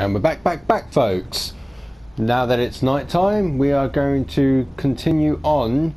And we're back, back, back, folks. Now that it's night time, we are going to continue on.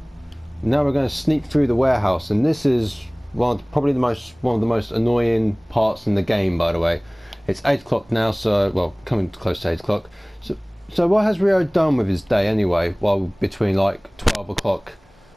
Now we're going to sneak through the warehouse, and this is one of, probably the most one of the most annoying parts in the game. By the way, it's eight o'clock now, so well, coming close to eight o'clock. So, so what has Ryo done with his day anyway? Well, between like twelve o'clock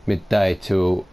midday till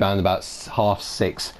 around about half six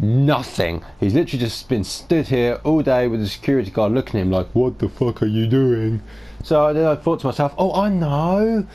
nothing. He's literally just been stood here all day with the security guard looking at him like, what the fuck are you doing? So then I thought to myself, oh, I know.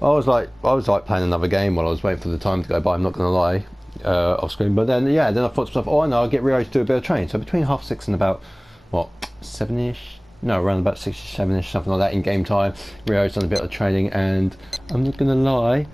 I was like, I was like playing another game while I was waiting for the time to go by. I'm not going to lie, uh, off screen. But then, yeah, then I thought to myself, oh, I know. I'll get Ryo to do a bit of training. So between half six and about what seven-ish, no, around about six, seven-ish, something like that in game time. Ryo's done a bit of training, and I'm not going to lie,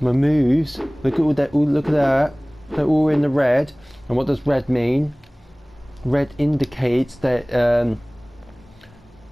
my moves. Look at all that. Ooh, look at that. They're all in the red. And what does red mean? Red indicates that um,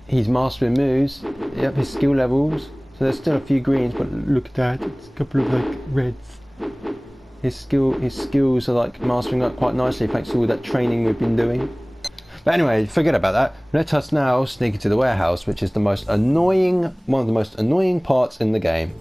he's mastering moves. Yep, his skill levels. So there's still a few greens, but look at that. It's a couple of like reds. His skill, his skills are like mastering up quite nicely thanks to all that training we've been doing. But anyway, forget about that. Let us now sneak into the warehouse, which is the most annoying, one of the most annoying parts in the game.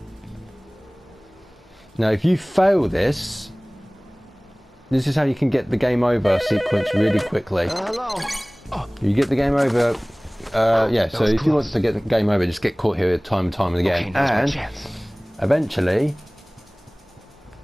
Now, if you fail this, this is how you can get the game over sequence really quickly. Uh, hello. Oh. You get the game over. Uh, yeah, so if you want to get the game over, just get caught here time and time again. And eventually,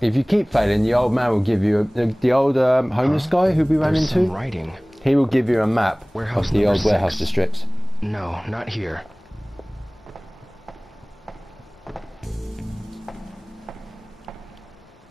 if you keep failing, the old man will give you a, the, old um, homeless guy who we ran into. Writing. He will give you a map warehouse of the old six. warehouse districts. No, not here.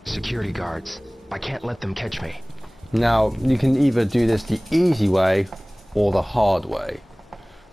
Security guards. I can't let them catch me. Now, you can either do this the easy way or the hard way.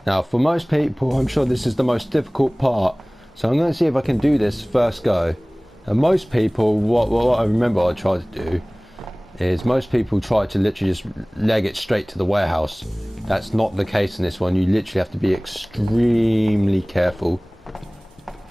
Now, for most people, I'm sure this is the most difficult part. So I'm going to see if I can do this first go. And most people, what, what I remember I tried to do, is most people try to literally just leg it straight to the warehouse. That's not the case in this one. You literally have to be extremely careful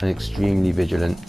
and extremely vigilant.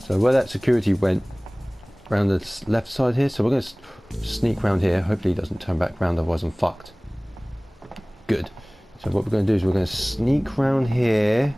So where that security went around the left side here. So we're going to sneak around here. Hopefully he doesn't turn back around, otherwise I'm fucked. Good. So what we're going to do is we're going to sneak around here.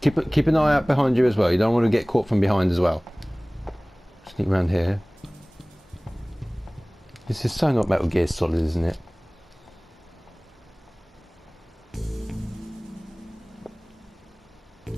Keep, keep an eye out behind you as well. You don't want to get caught from behind as well. Sneak around here. This is so not Metal Gear Solid, isn't it?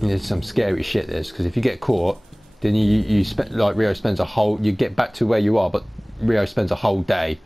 There's some scary shit this because if you get caught, then you you spend like Ryo spends a whole you get back to where you are, but Ryo spends a whole day.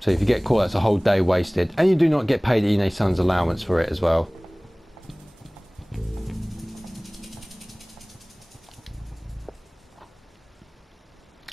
So if you get caught, that's a whole day wasted, and you do not get paid Ine-san's allowance for it as well.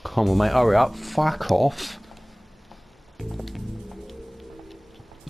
Come on, mate, hurry up! Fuck off.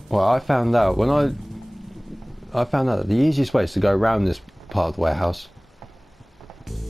Well, I found out when I I found out that the easiest way is to go around this part of the warehouse.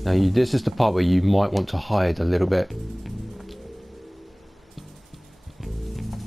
Now you, this is the part where you might want to hide a little bit.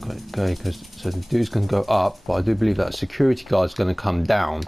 Okay, because so the dude's going to go up, but I do believe that security guard's going to come down.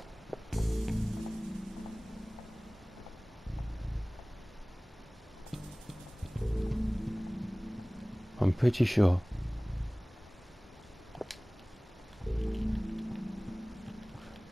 I'm pretty sure.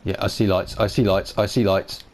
Yeah, I see lights. I see lights. I see lights.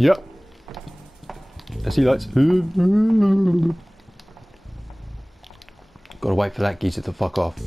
Yep. I see lights. Gotta wait for that geezer to fuck off.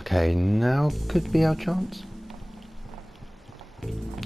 Okay, now could be our chance.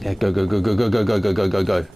Yeah, go, go, go, go, go, go, go, go, go, go, go.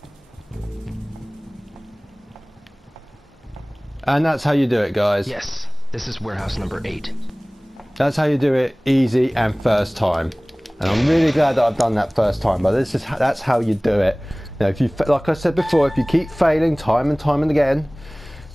And that's how you do it, guys. Yes, this is warehouse number eight. That's how you do it, easy and first time. And I'm really glad that I've done that first time, but this is that's how you do it. Now, if you, like I said before, if you keep failing time and time and again,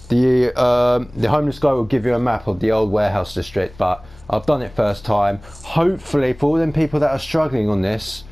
the um, the homeless guy will give you a map of the old warehouse district, but I've done it first time. Hopefully, for all them people that are struggling on this,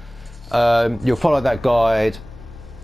um, you'll follow that guide,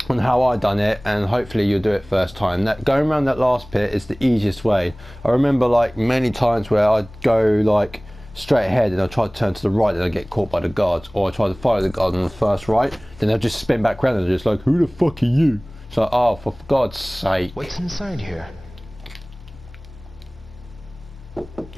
on how I done it, and hopefully you'll do it first time. That going around that last pit is the easiest way. I remember like many times where I'd go like straight ahead and I try to turn to the right and I get caught by the guards, or I try to follow the guard on the first right, then they'll just spin back around and they're just like, who the fuck are you? It's like, oh, for God's sake. What's inside here?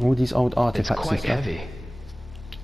All these old It's artifacts and quite stuff. heavy.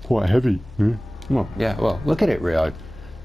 Quite heavy. Hmm? Well, yeah, well, look at it, Ryo.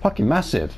Fucking massive.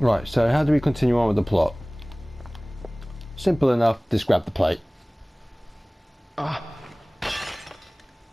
Right, so how do we continue on with the plot? Simple enough, just grab the plate. Ah,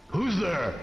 Who's there?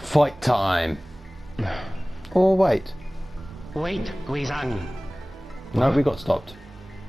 Fight time! Or wait. Wait, Gui Zhang. No, we got stopped.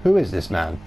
Who is this man?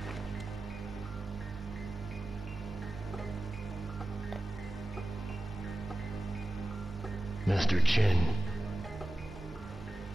Master Chen.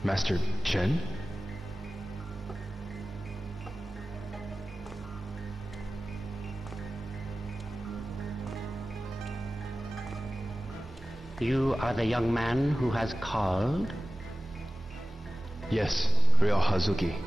Master Chen? You are the young man who has called? Yes, Ryo Hazuki.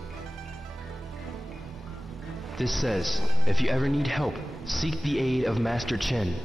This says, if you ever need help, seek the aid of Master Chen.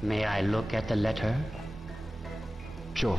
May I look at the letter? Sure.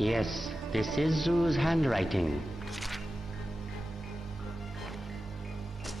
Yes, this is Zhu's handwriting.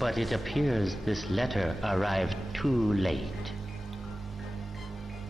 But it appears this letter arrived too late.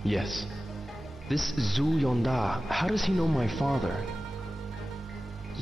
Yes. This Zhu Yuanda, how does he know my father?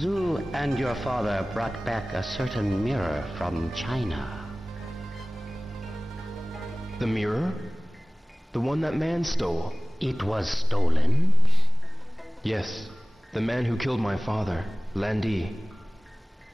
Zhu and your father brought back a certain mirror from China. The mirror? The one that man stole? It was stolen? Yes. The man who killed my father, Lan Di.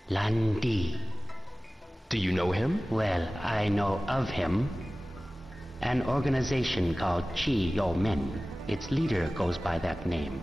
Landi. Do you know him? Well, I know of him. An organization called Chi You Men. Its leader goes by that name.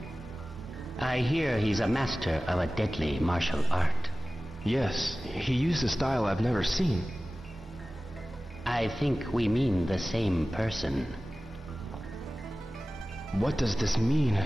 I hear he's a master of a deadly martial art. Yes. He used a style I've never seen. I think we mean the same person. What does this mean?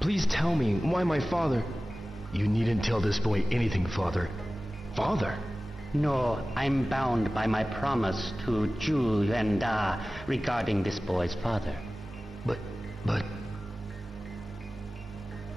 Please tell me why my father... You needn't tell this boy anything, father. Father? No, I'm bound by my promise to Zhu Yuanda regarding this boy's father. But, but,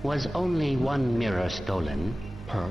Was only one mirror stolen? Huh?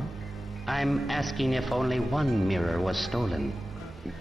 I'm asking if only one mirror was stolen.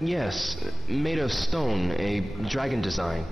Yes, made of stone, a dragon design.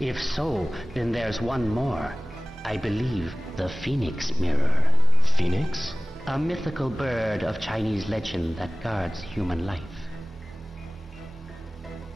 If so, then there's one more. I believe the Phoenix Mirror. Phoenix? A mythical bird of Chinese legend that guards human life.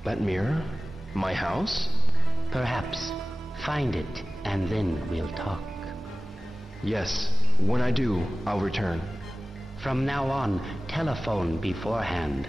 That mirror? My house? Perhaps. Find it, and then we'll talk. Yes. When I do, I'll return. From now on, telephone beforehand.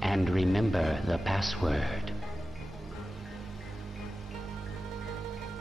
And remember the password.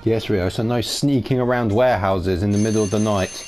Yes, Ryo, so no sneaking around warehouses in the middle of the night.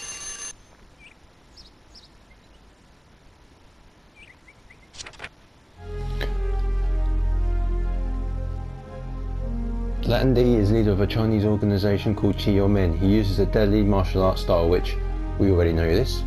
Lan Di is leader of a Chinese organization called Yo Men. He uses a deadly martial art style, which we already know this.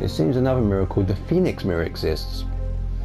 It seems another mirror called the Phoenix Mirror exists.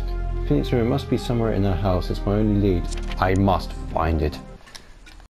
The Phoenix Mirror must be somewhere in our house. It's my only lead. I must find it.